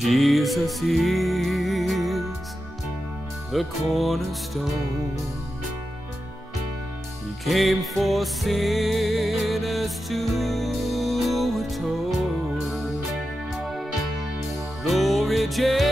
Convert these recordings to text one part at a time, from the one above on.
Jesus is the cornerstone. He came for sinners to atone. Though rejected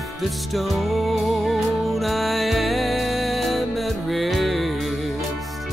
with the stone I am at rest,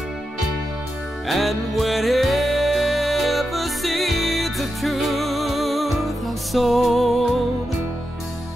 and whenever seeds of truth are sown,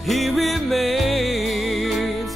He remains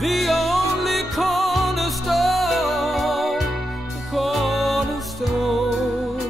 the only cornerstone, the cornerstone.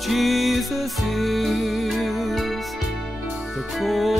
Jesus is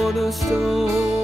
cornerstone.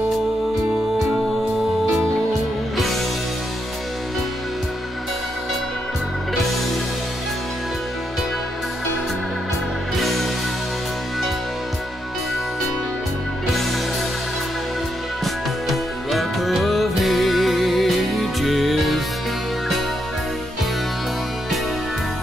Rock of ages,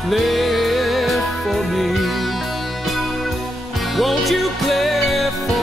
clear for me. Won't you clear for me?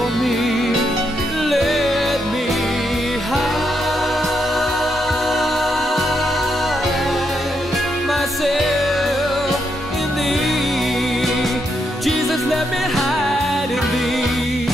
Thee.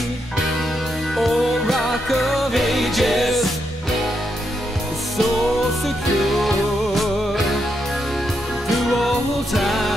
Oh, rock of ages, so secure through all time.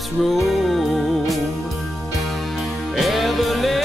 Footsteps roam. Ever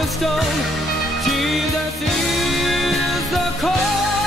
cornerstone. Jesus is the cornerstone.